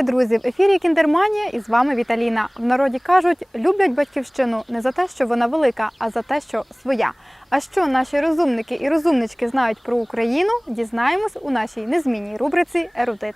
Вітаю, друзі! В ефірі Кіндерманія і з вами Віталіна. В народі кажуть, люблять батьківщину не за те, що вона велика, а за те, що своя. А що наші розумники і розумнички знають про Україну, дізнаємось у нашій незмінній рубриці Ерудит.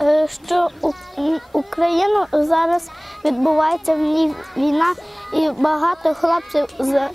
Е, що У- м, Україна зараз відбувається в ній війна, і багато хлопців з,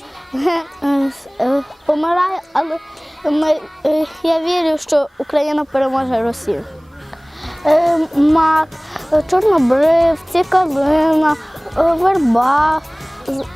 помирає, але ми, е, я вірю, що Україна переможе Росію. Е, Мак, чорнобривці, калина, е, верба,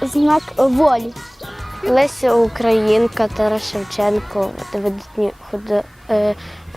знак волі. Леся Українка, Тарас Шевченко, видатні ходи-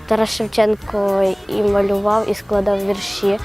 Тарас Шевченко і малював, і складав вірші.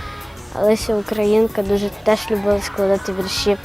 Леся Українка дуже теж любила складати вірші.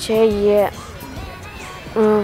Е, Ще є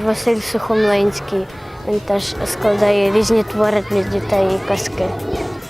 Василь Сухомлинський. Він теж складає різні твори для дітей і казки.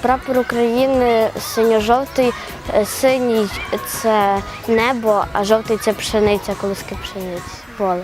Прапор України синьо-жовтий, Е, синій це небо, а жовтий це пшениця, колоски пшениці, поле.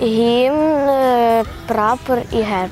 Гімн, е, прапор і герб.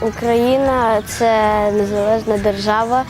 Україна це незалежна держава.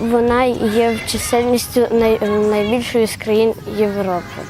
Е, Вона є в чисельністю най- найбільшою з країн Європи.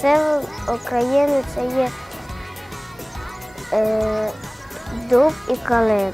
Символ України це є е, дуб і калина.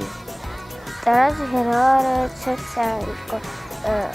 Тарас Григорович Шевченко. Е,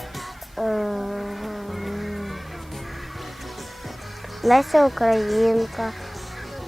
е, Леся Українка.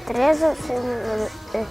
Е,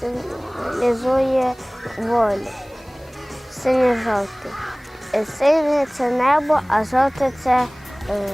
символізує волю. Синьо-жовтий. Е, Синє це небо, а жовте це е,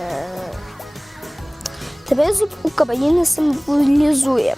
Тризуб України символізує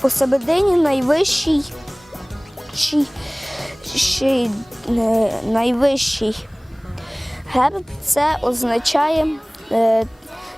посередині найвищий щий- щий, е, найвищий герб це означає, е,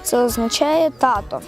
це означає тато.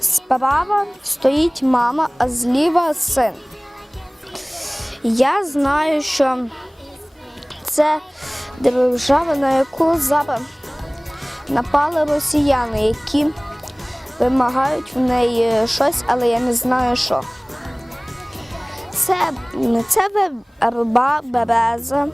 Справа стоїть мама, а зліва син. Я знаю, що це держава, на яку зараз напали росіяни, які вимагають в неї щось, але я не знаю що. Це, це верба, береза.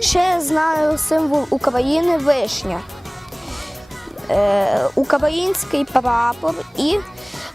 Ще я знаю символ України вишня. Е, український прапор і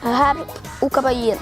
герб України.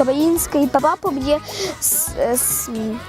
Український прапор є,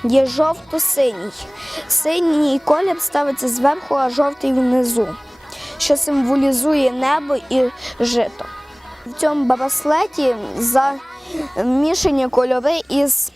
є жовто-синій. Синій колір ставиться зверху, а жовтий внизу що символізує небо і жито. В цьому браслеті замішані кольори із,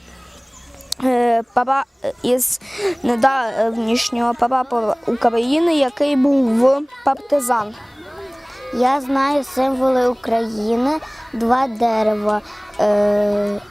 е, пара, із недавнішнього прапору України, який був в партизан. Я знаю символи України, два дерева, е,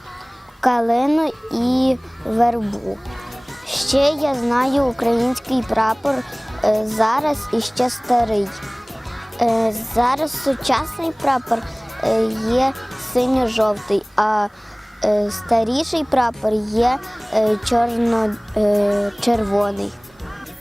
калину і вербу. Ще я знаю український прапор е, зараз і ще старий. Е, зараз сучасний прапор е, є синьо-жовтий, а е, старіший прапор є е, чорно-червоний.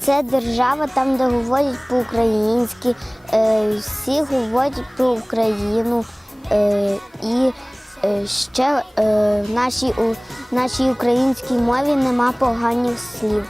Це держава там, де говорять по-українськи, е, всі говорять про Україну. Е, і е, ще е, в нашій, у нашій українській мові нема поганих слів.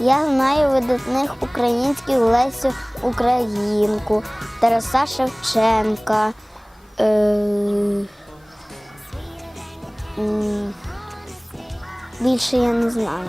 Я знаю видатних українських Лесю Українку, Тараса Шевченка. Е, більше я не знаю.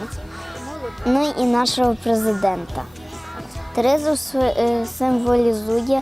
Ну і нашого президента. Тризуб е, символізує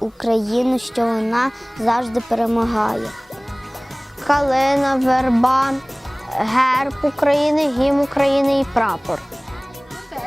Україну, що вона завжди перемагає. Калина, верба, герб України, гімн України і прапор.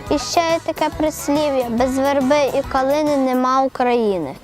І ще є таке прислів'я: без верби і калини нема України.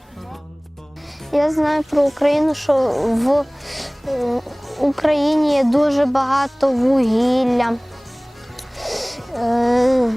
Я знаю про Україну, що в е, Україні є дуже багато вугілля. Е,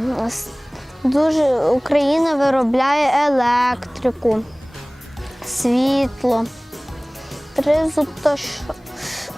Дуже Україна виробляє електрику, світло. Тризуб то що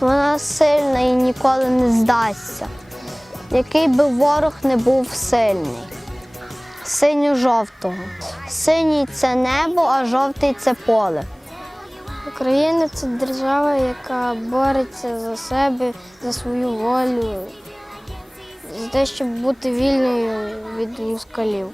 вона сильна і ніколи не здасться. Який би ворог не був сильний. Синьо-жовтого. Синій це небо, а жовтий це поле. Україна це держава, яка бореться за себе, за свою волю, за те, щоб бути вільною від москалів.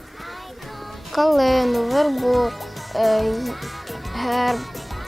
Калину, вербу, е, герб,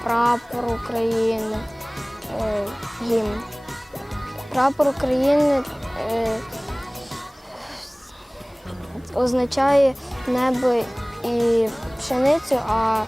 прапор України, е, гімн. Прапор України е, означає небо і пшеницю, а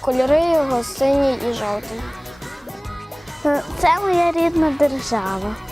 кольори його синій і жовтий. Це моя рідна держава.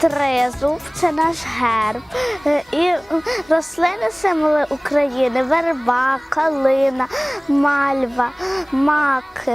Тризуб це наш герб. Е, І е, рослини символи України верба, калина, мальва, мак,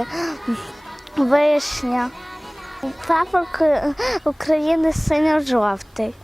вишня. Прапор України синьо-жовтий.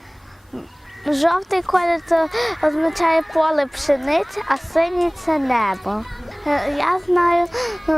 Жовтий колір це означає поле пшениці, а синій це небо. Е, Я знаю е,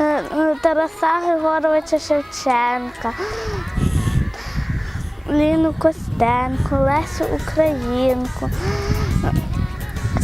е, е, Тараса Григоровича Шевченка, Ліну Костенко, Лесю Українку.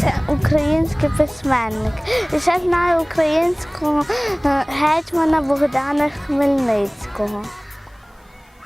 Це український письменник. І ще знаю українського е, гетьмана Богдана Хмельницького.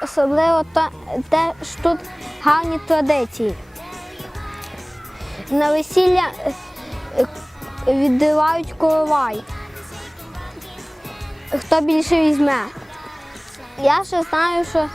Особливо те, що тут гарні традиції. На весілля е, е, коровай. Хто більше візьме? Я ще знаю, що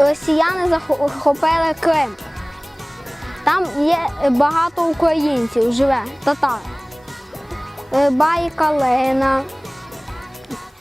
росіяни захопили Крим. Там є багато українців живе, татар. Верба і калина.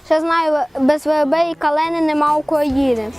Ще знаю, без верби і калини нема України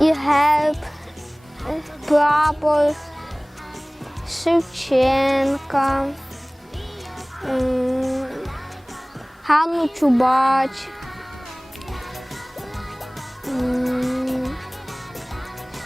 і герб, прапор, Шевченка, м, Ганну Чубач,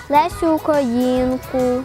Лесю Українку,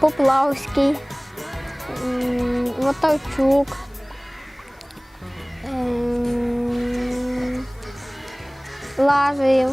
Поплавський, м, Лазарів.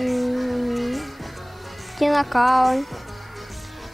М,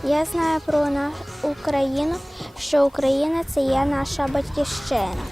Я знаю про нашу Україну, що Україна це є наша батьківщина.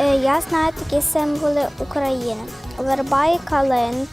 Е, Я знаю такі символи України: верба і калин,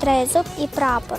тризуб і прапор.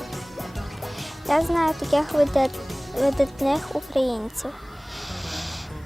Я знаю таких видат- видатних українців,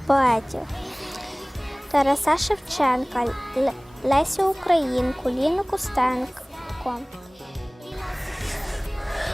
поетів. Тараса Шевченка, Л- Лесю Українку, Ліну Костенко.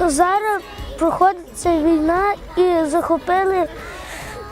Зараз проходить ця війна і захопили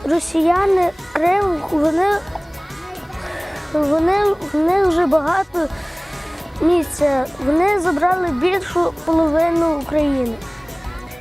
росіяни Крим. Вони, вони, в вже багато місця. Вони забрали більшу половину України.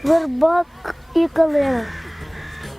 Вербак і калина.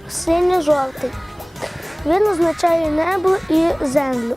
Синьо-жовтий. Він означає небо і землю.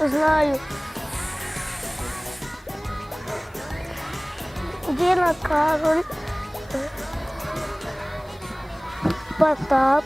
Знаю. Діна Кароль. Потап.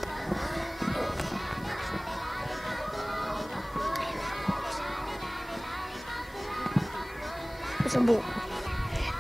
Забув.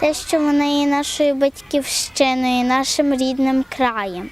Те, що вона є нашою батьківщиною, нашим рідним краєм.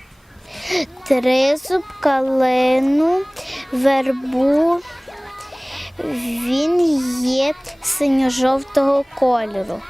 Тризуб, калину, вербу. Він є синьо-жовтого кольору.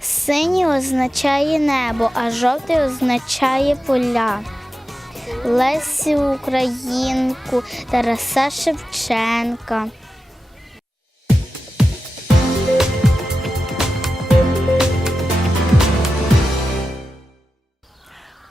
Синій означає небо, а жовтий означає поля. Лесю Українку, Тараса Шевченка.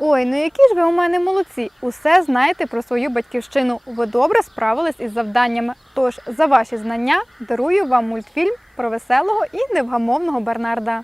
Ой, ну які ж ви у мене молодці! Усе знаєте про свою батьківщину. Ви добре справились із завданнями. Тож за ваші знання дарую вам мультфільм про веселого і невгамовного Бернарда.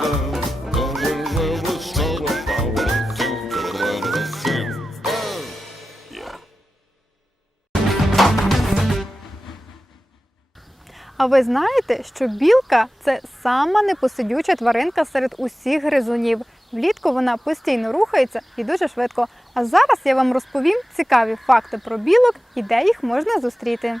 ви знаєте, що білка це сама непосидюча тваринка серед усіх гризунів. Влітку вона постійно рухається і дуже швидко. А зараз я вам розповім цікаві факти про білок і де їх можна зустріти.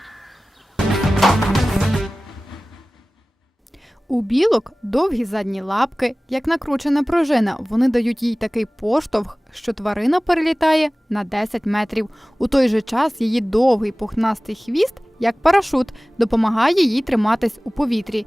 У білок довгі задні лапки, як накручена пружина. Вони дають їй такий поштовх, що тварина перелітає на 10 метрів. У той же час її довгий пухнастий хвіст, як парашут, допомагає їй триматись у повітрі.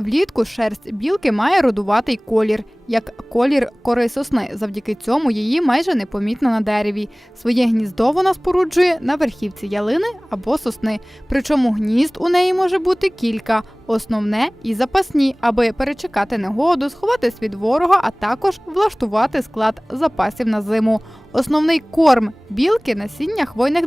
Влітку шерсть білки має родуватий колір, як колір кори сосни. Завдяки цьому її майже непомітно на дереві. Своє гніздо вона споруджує на верхівці ялини або сосни. Причому гнізд у неї може бути кілька: основне і запасні, аби перечекати негоду, сховатись від ворога, а також влаштувати склад запасів на зиму. Основний корм білки насіння хвойних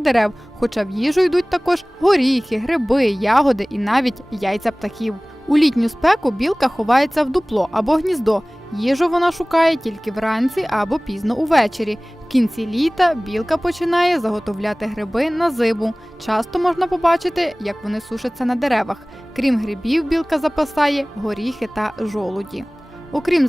дерев, хоча в їжу йдуть також горіхи, гриби, ягоди і навіть яйця птахів. У літню спеку білка ховається в дупло або гніздо. Їжу вона шукає тільки вранці або пізно увечері. В кінці літа білка починає заготовляти гриби на зиму. Часто можна побачити, як вони сушаться на деревах. Крім грибів, білка запасає горіхи та жолуді. Окрім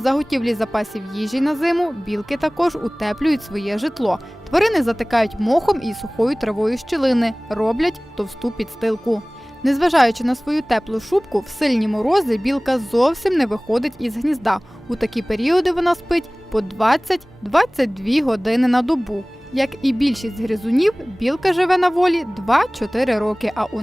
заготівлі запасів їжі на зиму, білки також утеплюють своє житло. Тварини затикають мохом і сухою травою щілини, роблять товсту підстилку. Незважаючи на свою теплу шубку, в сильні морози білка зовсім не виходить із гнізда. У такі періоди вона спить по 20-22 години на добу. Як і більшість гризунів, білка живе на волі 2-4 роки, а у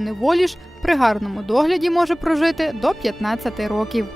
неволі ж при гарному догляді може прожити до 15 років.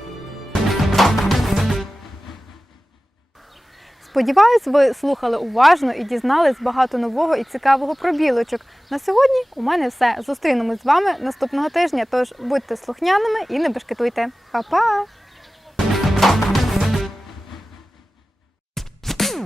Сподіваюсь, ви слухали уважно і дізнались багато нового і цікавого про білочок. На сьогодні у мене все. Зустрінемось з вами наступного тижня. Тож будьте слухняними і не бешкетуйте. Па-па!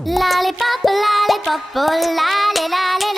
Lollipop, lollipop, la, la.